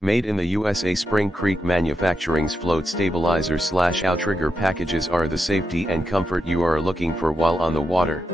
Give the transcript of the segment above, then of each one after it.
Made in the USA Spring Creek Manufacturing's float stabilizer slash outrigger packages are the safety and comfort you are looking for while on the water.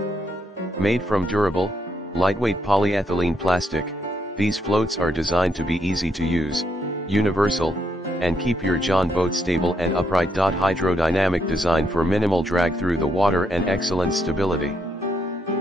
Made from durable, lightweight polyethylene plastic, these floats are designed to be easy to use, universal, and keep your Jon boat stable and upright. Hydrodynamic design for minimal drag through the water and excellent stability.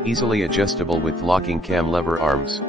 Easily adjustable with locking cam lever arms.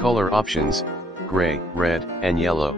Color options, gray, red, and yellow.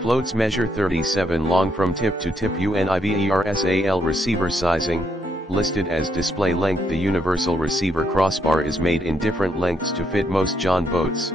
Floats measure 37 long from tip to tip UNIVERSAL receiver sizing, listed as display length the universal receiver crossbar is made in different lengths to fit most Jon boats.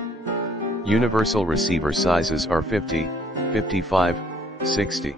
Universal receiver sizes are 50, 55, 60.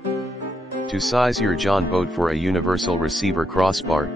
To size your Jon boat for a universal receiver crossbar,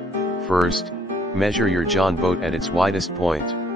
first, measure your Jon boat at its widest point.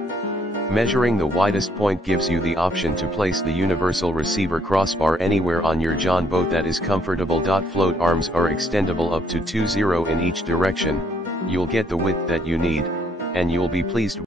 Measuring the widest point gives you the option to place the universal receiver crossbar anywhere on your Jon boat that is comfortable. Float arms are extendable up to 2-0 in each direction, you'll get the width that you need, and you'll be pleased